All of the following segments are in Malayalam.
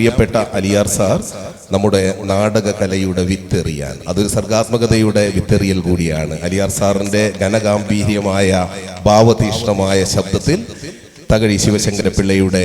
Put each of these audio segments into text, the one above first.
പ്രിയപ്പെട്ട അലിയാർ സാർ നമ്മുടെ നാടകകലയുടെ വിത്തെറിയാൻ. അതൊരു സർഗാത്മകതയുടെ വിത്തെറിയൽ കൂടിയാണ്. അലിയാർ സാറിന്റെ ഘനഗാംഭീര്യമായ ഭാവതീഷ്ണമായ ശബ്ദത്തിൽ തകഴി ശിവശങ്കര പിള്ളയുടെ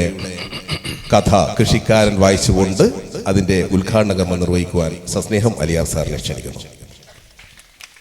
കഥ കൃഷിക്കാരൻ വായിച്ചുകൊണ്ട് അതിന്റെ ഉദ്ഘാടന കർമ്മം നിർവഹിക്കുവാൻ സസ്നേഹം അലിയാർ സാറിനെ ക്ഷണിക്കുന്നു.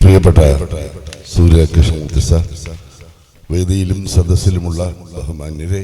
പ്രിയപ്പെട്ട സൂര്യകൃഷ്ണമൂർത്തി സാർ വേദിയിലും സദസ്സിലുമുള്ള ബഹുമാന്യരെ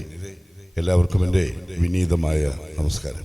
എല്ലാവർക്കും എന്റെ വിനീതമായ നമസ്കാരം.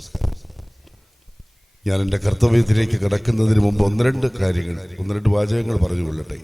ഞാൻ എന്റെ കർത്തവ്യത്തിലേക്ക് കടക്കുന്നതിന് മുമ്പ് ഒന്ന് രണ്ട് കാര്യങ്ങൾ ഒന്ന് രണ്ട് വാചകങ്ങൾ പറഞ്ഞു കൊള്ളട്ടെ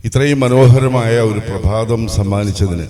ഇത്രയും മനോഹരമായ ഒരു പ്രഭാതം സമ്മാനിച്ചതിന്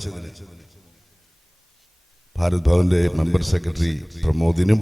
ഭാരത് ഭവന്റെ മെമ്പർ സെക്രട്ടറി പ്രമോദിനും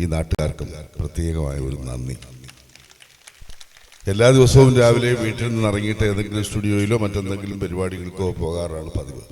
ഈ നാട്ടുകാർക്കും പ്രത്യേകമായ ഒരു നന്ദി. എല്ലാ ദിവസവും രാവിലെ വീട്ടിൽ നിന്ന് ഇറങ്ങിയിട്ട് ഏതെങ്കിലും സ്റ്റുഡിയോയിലോ മറ്റെന്തെങ്കിലും പരിപാടികൾക്കോ പോകാറാണ് പതിവ്.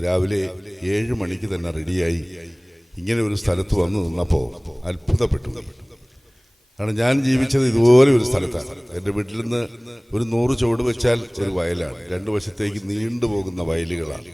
രാവിലെ ഏഴ് മണിക്ക് തന്നെ റെഡിയായി ഇങ്ങനെ ഒരു സ്ഥലത്ത് വന്നു നിന്നപ്പോൾ അത്ഭുതപ്പെട്ടു. കാരണം ഞാൻ ജീവിച്ചത് ഇതുപോലെ ഒരു സ്ഥലത്താണ്. എന്റെ വീട്ടിൽ നിന്ന് ഒരു നൂറ് ചുവട് വെച്ചാൽ ഒരു വയലാണ്. രണ്ട് വശത്തേക്ക് നീണ്ടു പോകുന്ന വയലുകളാണ്.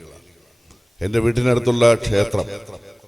എന്റെ വീട്ടിനടുത്തുള്ള ക്ഷേത്രം.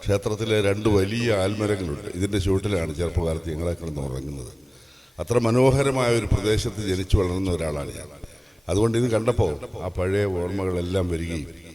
ക്ഷേത്രത്തിലെ രണ്ട് വലിയ ആൽമരങ്ങളുണ്ട്. ഇതിന്റെ ചുവട്ടിലാണ് ചെറുപ്പകാലത്ത് ഞങ്ങളെ കിടന്ന് ഉറങ്ങുന്നത്. അത്ര മനോഹരമായ ഒരു പ്രദേശത്ത് ജനിച്ചു വളർന്ന ഒരാളാണ് ഞാൻ. അതുകൊണ്ട് ഇത് കണ്ടപ്പോൾ ആ പഴയ ഓർമ്മകളെല്ലാം വരികയും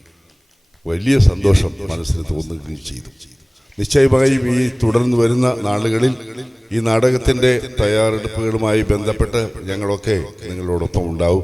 വലിയ സന്തോഷം മനസ്സിന് തോന്നുകയും ചെയ്തു. നിശ്ചയമായും ഈ തുടർന്ന് വരുന്ന നാളുകളിൽ ഈ നാടകത്തിന്റെ തയ്യാറെടുപ്പുകളുമായി ബന്ധപ്പെട്ട് ഞങ്ങളൊക്കെ നിങ്ങളോടൊപ്പം ഉണ്ടാവും.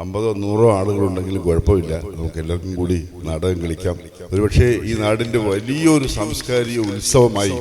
അമ്പതോ നൂറോ ആളുകളുണ്ടെങ്കിലും കുഴപ്പമില്ല. നമുക്ക് എല്ലാവർക്കും കൂടി നാടകം കളിക്കാം. ഒരുപക്ഷെ ഈ നാടിന്റെ വലിയൊരു സാംസ്കാരിക ഉത്സവമായി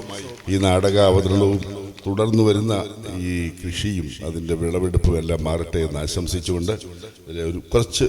ഈ നാടക അവതരണവും തുടർന്നു വരുന്ന ഈ കൃഷിയും അതിന്റെ വിളവെടുപ്പും എല്ലാം മാറട്ടെ എന്ന് ആശംസിച്ചുകൊണ്ട് ഒരു കുറച്ച്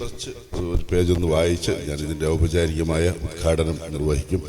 ഒരു പേജ് ഒന്ന് വായിച്ച് ഞാൻ ഇതിന്റെ ഔപചാരികമായ ഉദ്ഘാടനം നിർവഹിക്കും.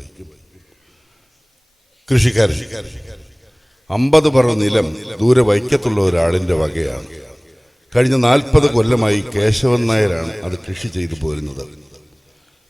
കൃഷിക്കാരൻ അമ്പത് പറ നിലം ദൂരെ വൈക്കത്തുള്ള ഒരാളിന്റെ വകയാണ്. കഴിഞ്ഞ നാൽപ്പത് കൊല്ലമായി കേശവൻ നായരാണ് അത് കൃഷി ചെയ്തു പോരുന്നത്.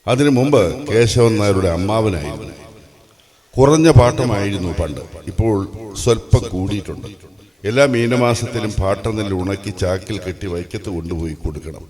അതിനു മുമ്പ് കേശവൻ നായരുടെ അമ്മാവനായിരുന്നു. കുറഞ്ഞ പാട്ടമായിരുന്നു പണ്ട്. ഇപ്പോൾ സ്വല്പം കൂടിയിട്ടുണ്ട്. എല്ലാ മീനമാസത്തിലും പാട്ടനെല്ല് ഉണക്കി ചാക്കിൽ കെട്ടി വൈക്കത്ത് കൊണ്ടുപോയി കൊടുക്കണം.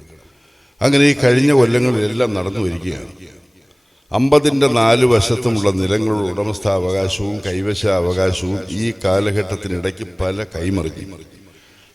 അങ്ങനെ ഈ കഴിഞ്ഞ കൊല്ലങ്ങളിലെല്ലാം നടന്നു വരികയാണ്. അമ്പതിന്റെ നാല് വശത്തുമുള്ള നിലങ്ങളുടെ ഉടമസ്ഥാവകാശവും കൈവശാവകാശവും ഈ കാലഘട്ടത്തിനിടയ്ക്ക് പല കൈമറിഞ്ഞു.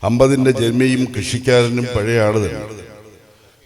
അമ്പതിന്റെ ജന്മിയും കൃഷിക്കാരനും പഴയ ആൾ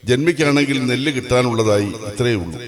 ജന്മിക്കാണെങ്കിൽ നെല്ല് കിട്ടാനുള്ളതായി ഇത്രയേ ഉള്ളൂ.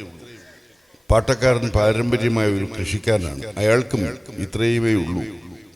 പാട്ടക്കാരൻ പാരമ്പര്യമായ ഒരു കൃഷിക്കാരനാണ്. അയാൾക്കും ഇത്രയുമേ ഉള്ളൂ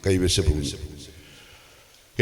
കൈവശഭൂമി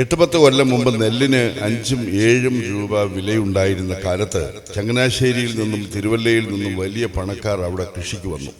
എട്ട് പത്ത് കൊല്ലം മുമ്പ് നെല്ലിന് അഞ്ചും ഏഴും രൂപ വിലയുണ്ടായിരുന്ന കാലത്ത് ചങ്ങനാശ്ശേരിയിൽ നിന്നും തിരുവല്ലയിൽ നിന്നും വലിയ പണക്കാർ അവിടെ കൃഷിക്ക് വന്നു.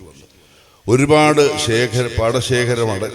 ഒരുപാട് ശേഖര പാടശേഖരം അട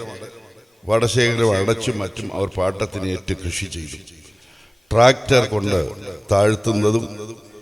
പാടശേഖരം അടച്ചും മറ്റും അവർ പാട്ടത്തിനേറ്റ് കൃഷി ചെയ്തു. ട്രാക്ടർ കൊണ്ട് താഴ്ത്തുന്നതും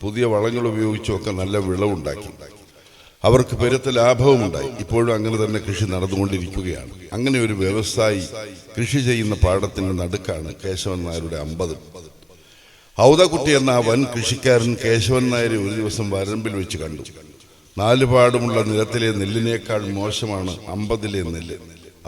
പുതിയ വളങ്ങൾ ഉപയോഗിച്ചുമൊക്കെ നല്ല വിളവുണ്ടാക്കി. അവർക്ക് പെരുത്ത ലാഭവുമുണ്ടായി. ഇപ്പോഴും അങ്ങനെ തന്നെ കൃഷി നടന്നുകൊണ്ടിരിക്കുകയാണ്. അങ്ങനെ ഒരു വ്യവസായി കൃഷി ചെയ്യുന്ന പാടത്തിന്റെ നടുക്കാണ് കേശവൻ നായരുടെ അമ്പത്. ഔതകുട്ടി എന്ന വൻ കൃഷിക്കാരൻ കേശവൻ നായരെ ഒരു ദിവസം വരമ്പിൽ വെച്ച് കണ്ടു. നാല് പാടുമുള്ള നിലത്തിലെ നെല്ലിനേക്കാൾ മോശമാണ് അമ്പതിലെ നെല്ല്.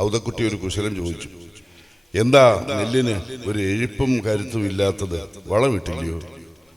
ഔതക്കുട്ടി ഒരു കുശലം ചോദിച്ചു. എന്താ നെല്ലിന് ഒരു എഴുപ്പും കരുത്തും ഇല്ലാത്തത് വളമിട്ടില്ലയോ?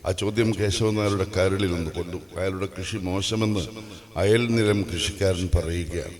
ആ ചോദ്യം കേശവൻ നായരുടെ കരളിൽ നിന്ന് കൊണ്ടു. അയാളുടെ കൃഷി മോശമെന്ന് അയൽ നിലം കൃഷിക്കാരൻ പറയുകയാണ്.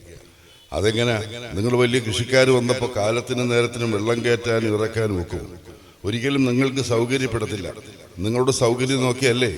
അതെങ്ങനെ? നിങ്ങൾ വലിയ കൃഷിക്കാർ വന്നപ്പോൾ കാലത്തിനും നേരത്തിനും വെള്ളം കയറ്റാനും ഇറക്കാനും ഒക്കെ ഒരിക്കലും നിങ്ങൾക്ക് സൗകര്യപ്പെടത്തില്ല. നിങ്ങളുടെ സൗകര്യം നോക്കിയല്ലേ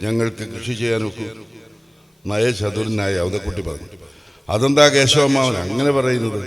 ഞങ്ങൾക്ക് കൃഷി ചെയ്യാനൊക്കെ നയചതുരനായ അവതക്കുട്ടി പറഞ്ഞു. അതെന്താ കേശവമാവൻ അങ്ങനെ പറയുന്നത്?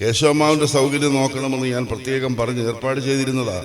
കേശവമാവിന്റെ സൗകര്യം നോക്കണമെന്ന് ഞാൻ പ്രത്യേകം പറഞ്ഞ് ഏർപ്പാട് ചെയ്തിരുന്നതാ.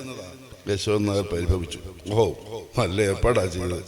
കേശവൻ നായർ പരിഭവിച്ചു. ഓ നല്ല ഏർപ്പാടാ ചെയ്തത്.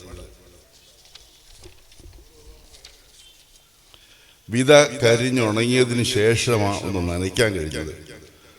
വിത കരിഞ്ഞുണങ്ങിയതിന് ശേഷമാ ഒന്ന് നനയ്ക്കാൻ കഴിഞ്ഞത്.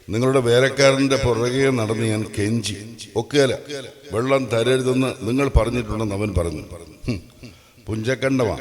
നിങ്ങളുടെ വേലക്കാരന്റെ പുറകെ നടന്ന് ഞാൻ കെഞ്ചി. ഒക്കെയല്ല വെള്ളം തരരുതെന്ന് നിങ്ങൾ പറഞ്ഞിട്ടുണ്ടെന്ന് അവൻ പറഞ്ഞു. പുഞ്ചക്കണ്ടവാ.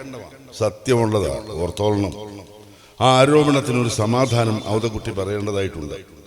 സത്യമുള്ളതാണ് സത്യമുള്ളതാ ഓർത്തോളണം. ആ ആരോപണത്തിനൊരു സമാധാനം അവതക്കുട്ടി പറയേണ്ടതായിട്ടുണ്ട്.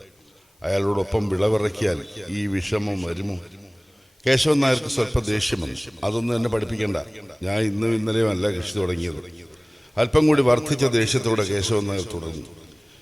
അയാളോടൊപ്പം വിളവിറക്കിയാൽ ഈ വിഷമം വരുമോ? കേശവൻ നായർക്ക് സ്വല്പ ദേഷ്യം വന്നു. അതൊന്നും എന്നെ പഠിപ്പിക്കണ്ട. ഞാൻ ഇന്നും ഇന്നലെയും അല്ല കൃഷി തുടങ്ങിയത്. അല്പം കൂടി വർദ്ധിച്ച ദേഷ്യത്തോടെ കേശവൻ നായർ തുടർന്നു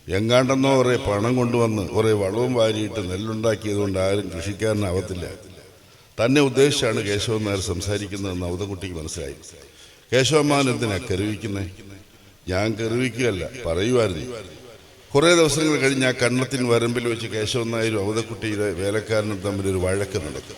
എങ്ങാണ്ടെന്നോ കുറെ പണം കൊണ്ടുവന്ന് കുറെ വളവും വാരിയിട്ട് നെല്ലുണ്ടാക്കിയത് കൊണ്ട് ആരും കൃഷിക്കാരനാവത്തില്ല. തന്നെ ഉദ്ദേശിച്ചാണ് കേശവൻ നായർ സംസാരിക്കുന്നതെന്ന് അവതക്കുട്ടിക്ക് മനസ്സിലായി. കേശവമ്മാൻ എന്തിനാ കരുവിക്കുന്നേ ഞാൻ കരുവിക്കുകയല്ല പറയുമായിരുന്നു കുറേ ദിവസങ്ങൾ കഴിഞ്ഞ് ആ കണ്ണത്തിൻ വരമ്പിൽ വെച്ച് കേശവൻ നായരും അവതക്കുട്ടിയുടെ വേലക്കാരനും തമ്മിലൊരു വഴക്ക് നടക്കും.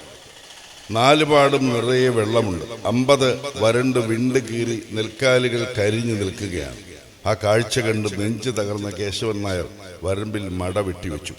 നാലുപാടും നിറയെ വെള്ളമുണ്ട്. അമ്പത് വരണ്ട് വിണ്ട് കീറി നെൽക്കാലുകൾ കരിഞ്ഞു നിൽക്കുകയാണ്. ആ കാഴ്ച കണ്ട് നെഞ്ചു തകർന്ന കേശവൻ നായർ വരമ്പിൽ മട വെട്ടിവെച്ചു.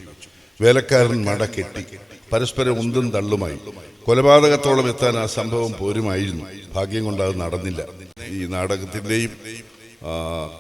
വേലക്കാരൻ മട കെട്ടി. പരസ്പരം ഉന്തും തള്ളുമായി. കൊലപാതകത്തോളം എത്താൻ ആ സംഭവം പോരുമായിരുന്നു. ഭാഗ്യം കൊണ്ട് അത് നടന്നില്ല. ഈ നാടകത്തിന്റെയും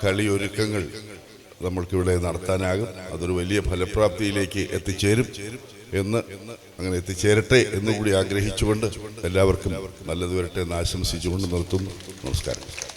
കളിയൊരുക്കങ്ങൾ നമ്മൾക്കിവിടെ നടത്താനാകും. അതൊരു വലിയ ഫലപ്രാപ്തിയിലേക്ക് എത്തിച്ചേരും എന്ന് അങ്ങനെ എത്തിച്ചേരട്ടെ എന്നുകൂടി ആഗ്രഹിച്ചുകൊണ്ട് എല്ലാവർക്കും നല്ലത് വരട്ടെ എന്ന് ആശംസിച്ചുകൊണ്ട് നിർത്തുന്നു. നമസ്കാരം.